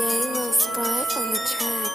on the track.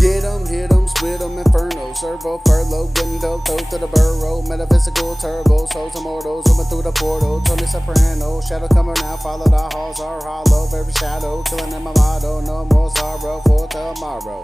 Get 'em, hit 'em, split 'em, inferno, servo, furlough, dope, toe to the burrow, metaphysical turbo, souls immortals, zooming through the portal, Tony Soprano, shadow coming out, follow the halls are hollow, very shadow, killing in my motto, no more sorrow for tomorrow.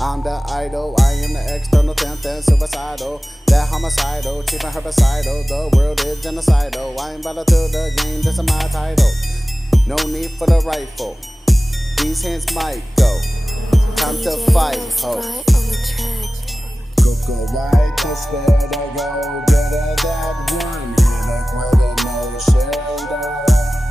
I'm the idol, I am the external tempting, suicidal, that homicidal, cheap and herbicidal, the world is genocidal, I am better to the game, this is my title. No need for the rifle, these hands might go. Time to fight, ho. Sprite on the track. Coco White, better go better that one. Hit a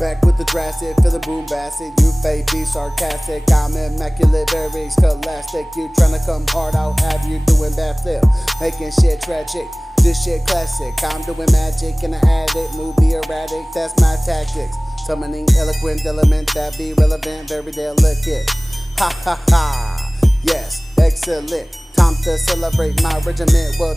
Back with the drastic, feel the boom bastard. You fake be sarcastic. I'm immaculate, very scholastic. You tryna come hard, I'll have you doing bad backflip. Making shit tragic. This shit classic. I'm doing magic in the attic, movie erratic. That's my tactics. Summoning eloquent element that be relevant, very delicate. Ha ha ha. Yes, excellent. Time to celebrate my regiment. Will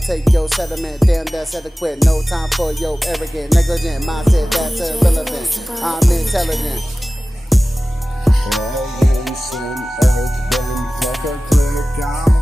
take your sediment. Damn, that's adequate. No time for your arrogant, negligent mindset. That's irrelevant. I'm intelligent. Earth, fuck a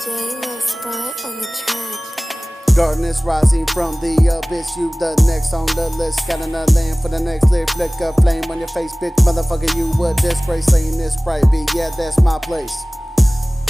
DJ the track. Darkness rising from the abyss. You the next on the list. Got another land for the next lit. Flick a flame on your face, bitch. Motherfucker, you a disgrace. Saying this bright beat. Yeah, that's my place.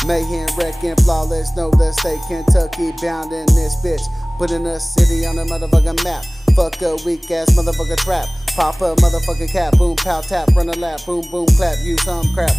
Mayhem wrecking flawless. Know the state Kentucky bound in this bitch. Putting the city on the motherfucking map. Fuck a weak ass motherfucker trap. Pop a motherfucking cap. Boom, pow, tap. Run a lap. Boom, boom, clap. You some crap.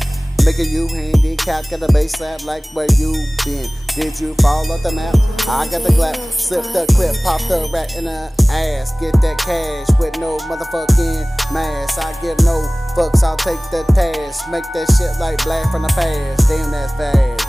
Making you handicap. Got a bass slap like where you been. Did you fall off the map? I got the clap. Slip the clip. Pop the rat in the ass. Get that cash with no motherfucking mask. I give no fucks. I'll take the task. Make that shit like black from the past. Damn, that's fast.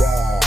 Yeah.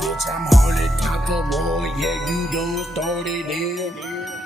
Bitch, I'm hardly top of war. Yeah, you done started it. Darn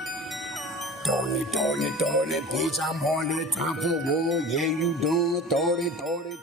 it, darn it, bitch, I'm hardly top of war. Yeah, you done started, started.